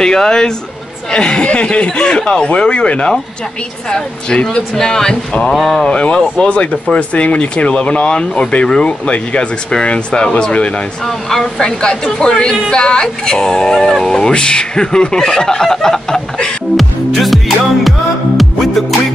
Hey guys. oh, where are you right now? Jaisa, Jade- Lebanon. Oh, and what, what was like the first thing when you came to Lebanon or Beirut? Like you guys experienced that was really nice. Um, our friend got deported back. Oh shoot. Just a young gun with a quick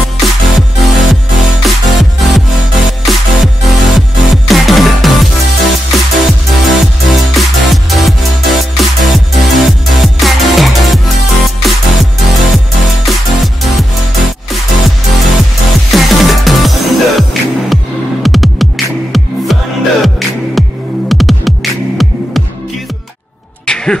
And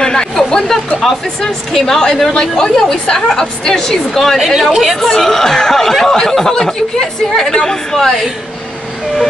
when, I, but when the officers came out and they were like, "Oh yeah, we saw her upstairs. She's gone." And, you I was can't like, see her. I know. And like, "You can't see her," and I was like,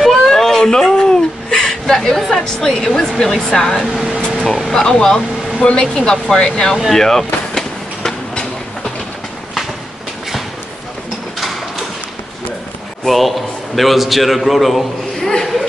"What?" oh no. That it was actually it was really sad. Oh. But oh well, we're making up for it now. Yep. Well, there was Jeita Grotto.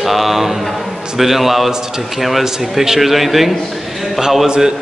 Um, so they didn't allow us to take cameras, take pictures or anything. But how was it?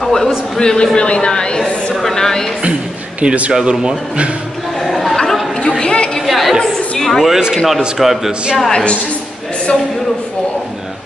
Oh, it was really really nice, super nice. Can you describe a little more? I don't. You can't. You can't. like, Yes. describe Words it. cannot describe this. Yeah, it's just so beautiful. Yeah.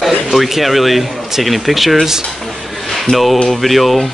But we can't really take any pictures, no video,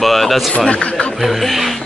but that's fine. Wait, wait.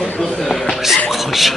So close.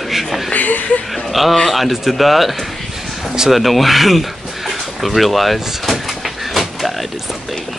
Uh, I just did that so that no one will realize that I did something.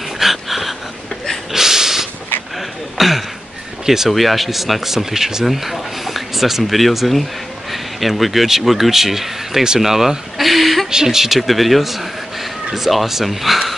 Okay, so we actually snuck some pictures in, snuck some videos in, and we're good. We're Gucci. Thanks to Nava. she, she took the videos. It's awesome.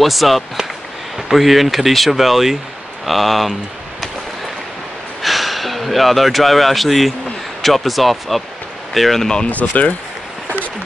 What's up? We're here in Qadisha Valley. Um, yeah, our driver actually dropped us off up there in the mountains up there.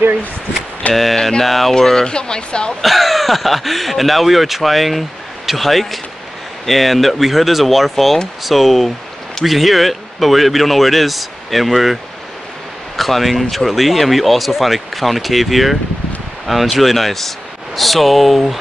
Very And now I'm we're kill myself. and now we are trying to hike and we heard there's a waterfall so we can hear it but we don't know where it is and we're climbing shortly and we also found a, found a cave here um, it's really nice so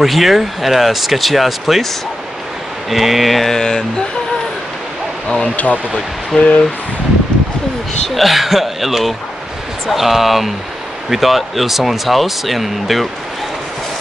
we're here at a sketchy ass place. And on top of a cliff. Hello. Um, we thought it was someone's house and they were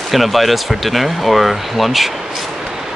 gonna invite us for dinner or lunch.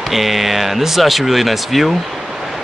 And this is actually a really nice view.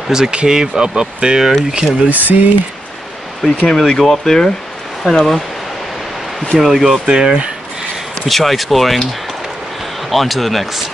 There's a cave up up there you can't really see but you can't really go up there. Hi Nava you can't really go up there. We try exploring on to the next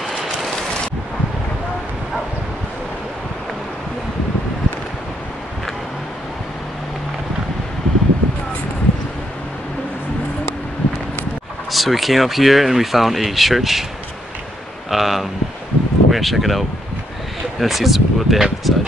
So we came up here and we found a church. Um, we're gonna check it out and see what they have inside.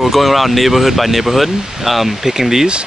We're going around neighborhood by neighborhood, um, picking these.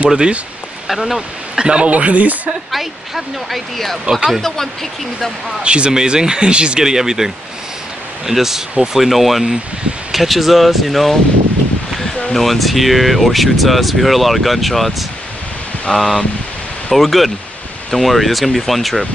What are these? I don't know. Nama, what are these? I have no idea. But Okay. I'm the one picking them up. She's amazing. She's getting everything. And just hopefully no one catches us, you know. No one's here or shoots us. We heard a lot of gunshots. Um, but we're good. Don't worry, this is gonna be a fun trip.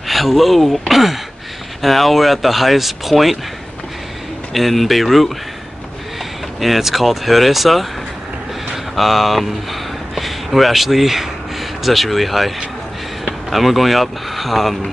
Hello. and now we're at the highest point in Beirut. And it's called Harissa. Um, we're actually, it's actually really high. And we're going up um,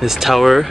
this tower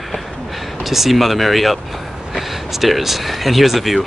to see Mother Mary up stairs. And here's the view.